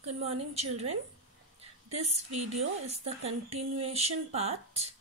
Good morning, children. This video is the continuation part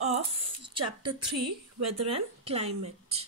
of chapter 3 Weather and Climate.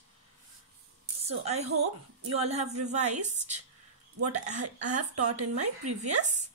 So, I hope you all have revised what I have taught in my previous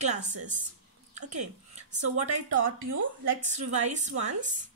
classes. Okay, so what I taught you, let's revise once.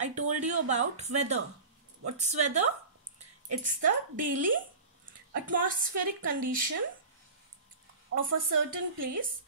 I told you about weather. What's weather? It's the daily atmospheric condition of a certain place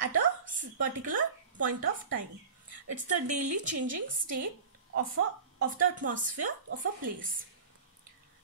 at a particular point of time. It's the daily changing state of a of the atmosphere of a place.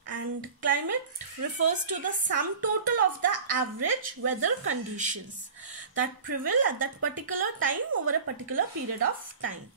And climate refers to the sum total of the average weather conditions that prevail at that particular time over a particular period of time.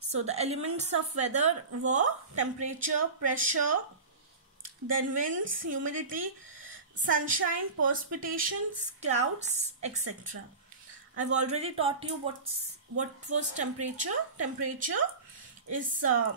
So the elements of weather were temperature, pressure, then winds, humidity, sunshine, precipitations, clouds, etc. I've already taught you what's what was temperature. Temperature is uh,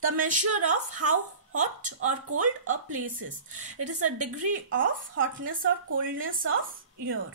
the measure of how hot or cold a place is. It is a degree of hotness or coldness of air.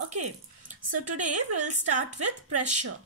Okay. So today we will start with pressure.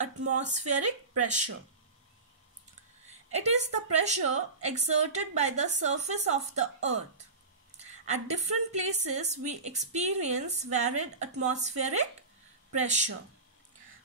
Atmospheric pressure. It is the pressure exerted by the surface of the earth. At different places, we experience varied atmospheric pressure.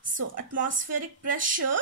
So, atmospheric pressure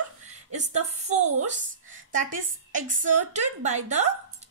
is the force that is exerted by the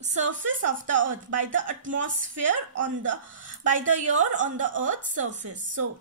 surface of the earth, by the atmosphere on the, by the air on the earth's surface. So,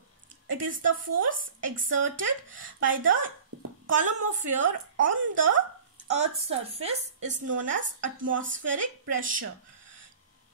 it is the force exerted by the column of air on the earth's surface is known as atmospheric pressure.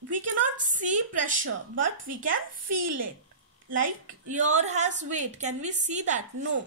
We cannot see pressure but we can feel it. Like air has weight. Can we see that? No.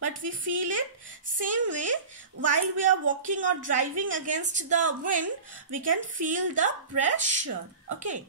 But we feel it. Same way while we are walking or driving against the wind we can feel the pressure. Okay.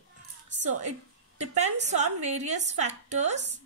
So it depends on various factors.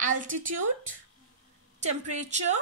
Altitude temperature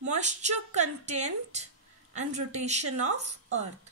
moisture content and rotation of earth.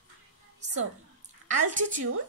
So altitude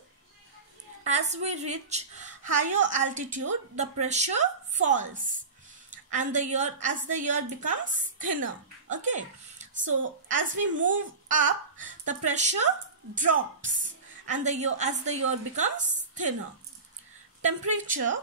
as we reach higher altitude the pressure falls and the air as the air becomes thinner. Okay. So as we move up the pressure drops and the air as the air becomes thinner. Temperature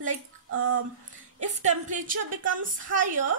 like um, if temperature becomes higher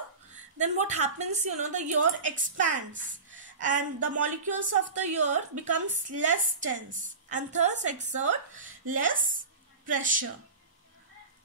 then what happens you know the air expands and the molecules of the air becomes less dense and thus exert less pressure.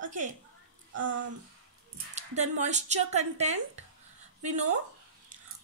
Okay um, then moisture content we know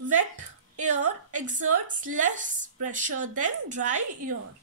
wet air exerts less pressure than dry air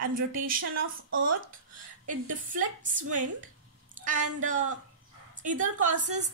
and rotation of earth it deflects wind and uh, either causes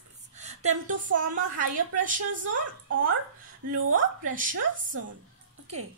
them to form a higher pressure zone or lower pressure zone. Okay.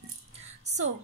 So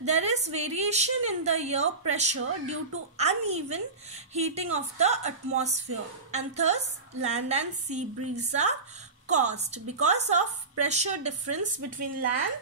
there is variation in the air pressure due to uneven heating of the atmosphere and thus land and sea breeze are caused because of pressure difference between land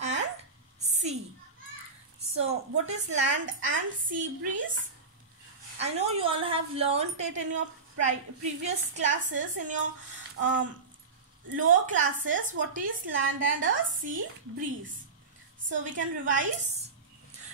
and sea. So what is land and sea breeze? I know you all have learned it in your previous classes in your um, lower classes what is land and a sea breeze. So we can revise.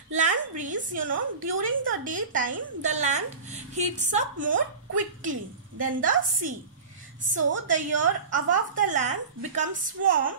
Land breeze you know during the daytime the land heats up more quickly than the sea. So the air above the land becomes warm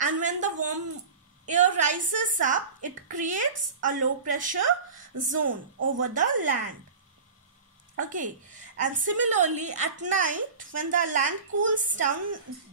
and when the warm air rises up it creates a low pressure zone over the land. Okay and similarly at night when the land cools down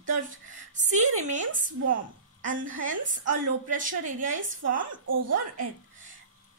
the sea remains warm. And hence a low pressure area is formed over it.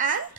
And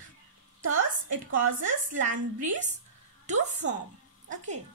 thus it causes land breeze to form. Okay.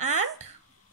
And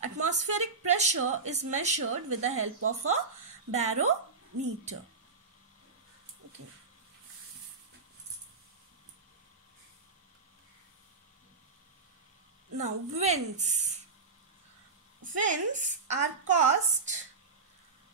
atmospheric pressure is measured with the help of a barometer now winds winds are caused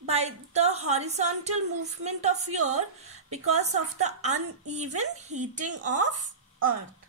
by the horizontal movement of air because of the uneven heating of earth.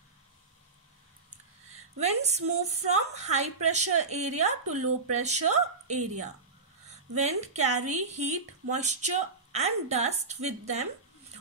Winds move from high pressure area to low pressure area. Wind carry heat, moisture and dust with them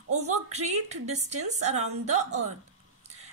over great distance around the earth.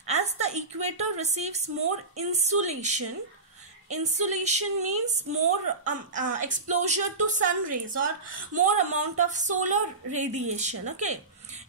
As the equator receives more insolation, insolation means more um, uh, exposure to sun rays or more amount of solar radiation okay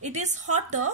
it is hotter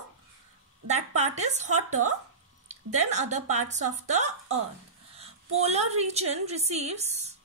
that part is hotter than other parts of the earth. Polar region receives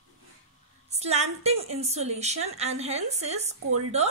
slanting insolation and hence is colder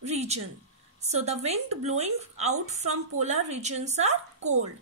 region. So the wind blowing out from polar regions are cold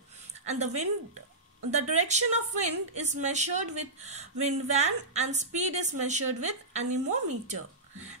and the wind the direction of wind is measured with wind vane and speed is measured with anemometer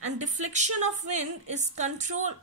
and deflection of wind is controlled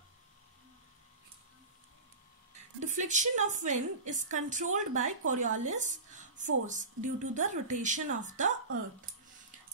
Deflection of wind is controlled by Coriolis force due to the rotation of the earth.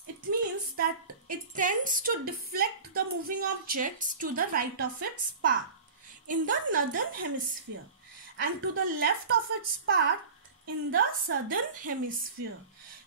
It means that it tends to deflect the moving objects to the right of its path in the northern hemisphere and to the left of its path in the southern hemisphere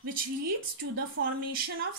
which leads to the formation of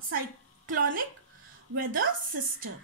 cyclonic weather system.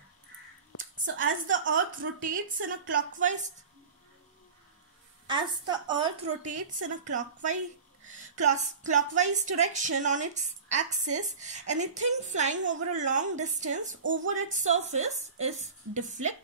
So as the earth rotates in a clockwise as the earth rotates in a clockwise clockwise direction on its axis, anything flying over a long distance over its surface is deflected.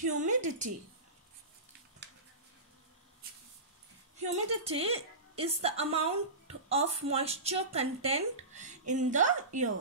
Humidity. Humidity is the amount of moisture content in the air.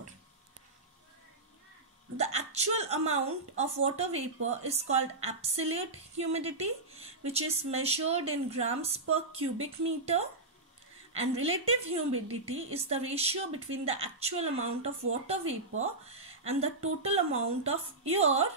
The actual amount of water vapor is called absolute humidity which is measured in grams per cubic meter and relative humidity is the ratio between the actual amount of water vapor and the total amount of air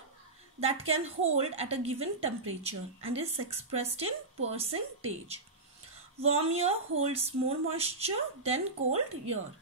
that can hold at a given temperature and is expressed in percentage. Warm air holds more moisture than cold air.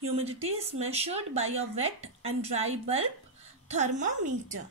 Humidity is measured by a wet and dry bulb thermometer.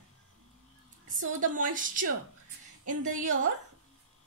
So the moisture in the air,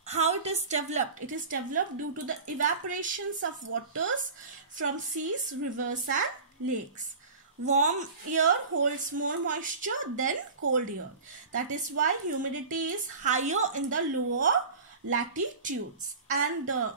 how it is developed? It is developed due to the evaporations of waters from seas, rivers and lakes. Warm air holds more moisture than cold air. That is why humidity is higher in the lower latitudes. And uh,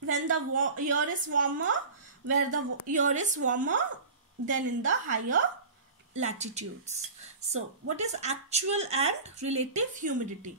when the air is warmer, where the air is warmer than in the higher latitudes. So, what is actual and relative humidity?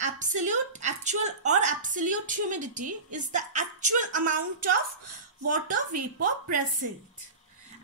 Absolute, actual or absolute humidity is the actual amount of water vapor present.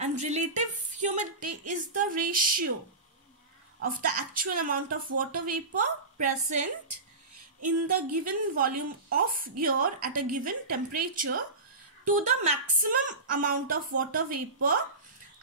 And relative humidity is the ratio of the actual amount of water vapor present in the given volume of air at a given temperature to the maximum amount of water vapor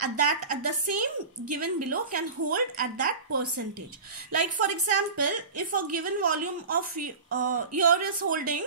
at that at the same given below can hold at that percentage. Like for example if a given volume of uh, air is holding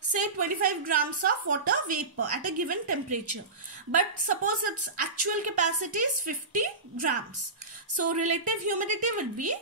say 25 grams of water vapor at a given temperature. But suppose its actual capacity is 50 grams. So relative humidity will be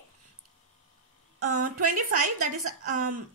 uh, 25 that is um,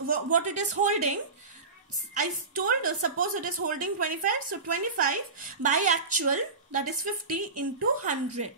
what it is holding. I told uh, suppose it is holding 25 so 25 by actual that is 50 into 100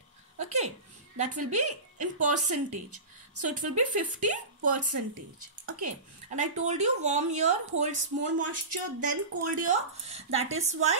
okay that will be in percentage. So it will be 50 percentage. Okay and I told you warm air holds more moisture than cold air that is why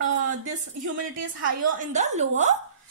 uh, this humidity is higher in the lower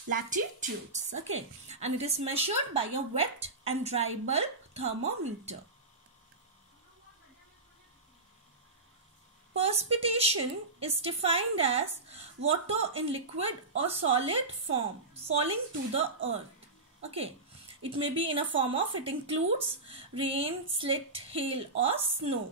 latitudes okay and it is measured by a wet and dry bulb thermometer Precipitation is defined as water in liquid or solid form falling to the earth. Okay. It may be in a form of, it includes rain, sleet, hail or snow.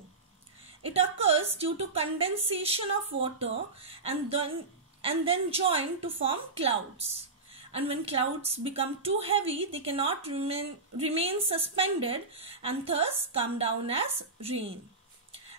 It occurs due to condensation of water and then, and then join to form clouds. And when clouds become too heavy, they cannot remain, remain suspended and thus come down as rain.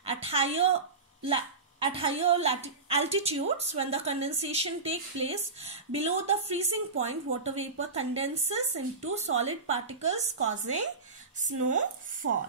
At higher at higher altitudes when the condensation take place below the freezing point water vapor condenses into solid particles causing snowfall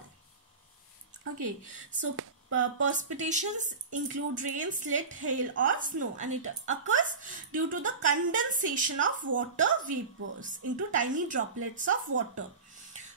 okay so uh, precipitations include rain, sleet, hail or snow and it occurs due to the condensation of water vapors into tiny droplets of water.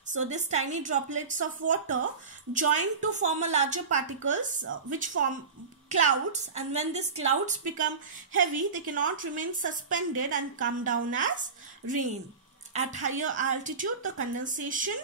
So these tiny droplets of water join to form a larger particles uh, which form clouds and when these clouds become heavy they cannot remain suspended and come down as rain. At higher altitude the condensation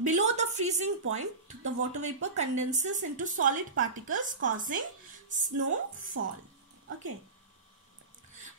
below the freezing point the water vapor condenses into solid particles causing snowfall. Okay.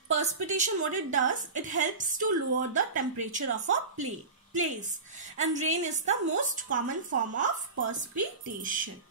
Precipitation what it does it helps to lower the temperature of a plate place and rain is the most common form of precipitation.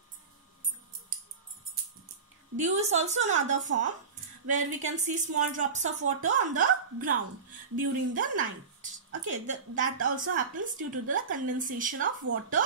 Dew is also another form where we can see small drops of water on the ground during the night. Okay, th that also happens due to the condensation of water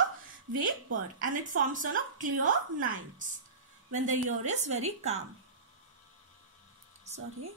vapor and it forms on a clear nights when the air is very calm. Sorry.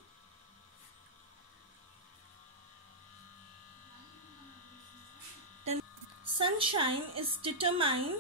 Sunshine is determined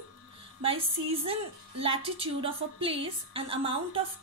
by season latitude of a place and amount of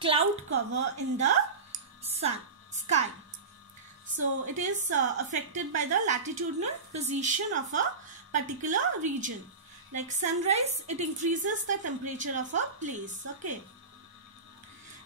cloud cover in the sun sky. So it is uh, affected by the latitudinal position of a particular region. Like sunrise, it increases the temperature of a place. Okay.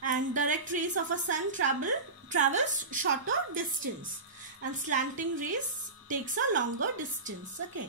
And direct rays of a sun travel travels shorter distance and slanting rays takes a longer distance. Okay.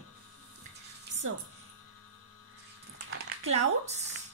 So, clouds.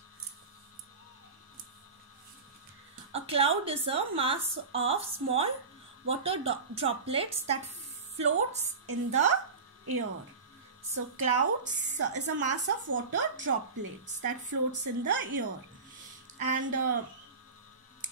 A cloud is a mass of small water droplets that floats in the air. So, clouds is a mass of water droplets that floats in the air. And uh,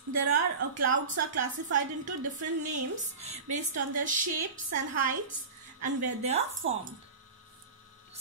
there are uh, clouds are classified into different names based on their shapes and heights and where they are formed.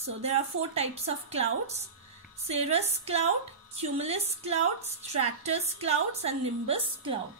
So there are four types of clouds. Cirrus cloud, cumulus cloud, stratus clouds and nimbus cloud.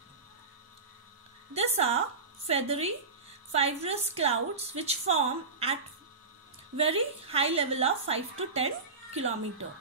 These are feathery fibrous clouds which form at very high level of 5 to 10 kilometer.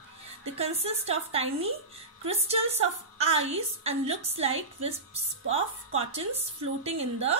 They consist of tiny crystals of ice and looks like wisps of cottons floating in the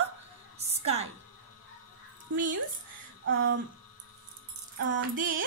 sky. Means um, uh, they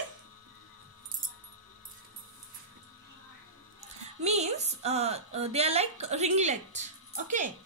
means uh, uh, they are like ringlet. Okay.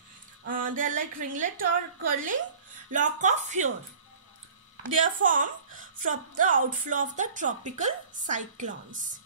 Uh, they are like ringlet or curling lock of hair they are formed from the outflow of the tropical cyclones.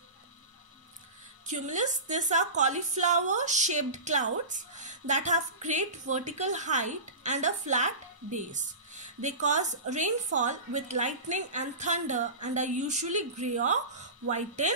Cumulus these are cauliflower shaped clouds that have great vertical height and a flat base they cause rainfall with lightning and thunder and are usually grey or white in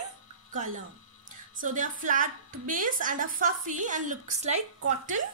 color. So they are flat base and are fluffy and looks like cotton.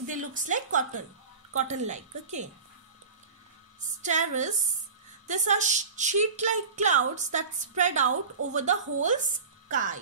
They looks like cotton, cotton like. Okay. Cirrus. These are sheet-like clouds that spread out over the whole sky.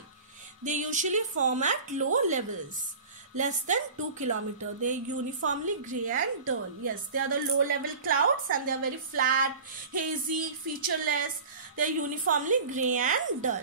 They usually form at low levels less than 2 kilometer. They uniformly grey and dull. Yes, they are the low level clouds and they are very flat, hazy, featureless. They are uniformly grey and dull.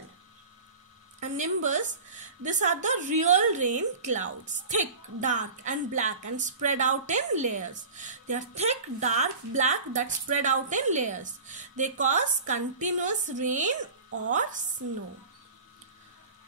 And nimbus, these are the real rain clouds, thick, dark and black and spread out in layers. They are thick, dark, black that spread out in layers. They cause continuous rain or snow.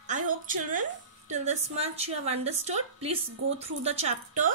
I hope children till this much you have understood please go through the chapter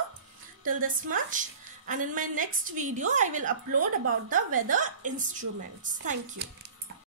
till this much and in my next video I will upload about the weather instruments. Thank you.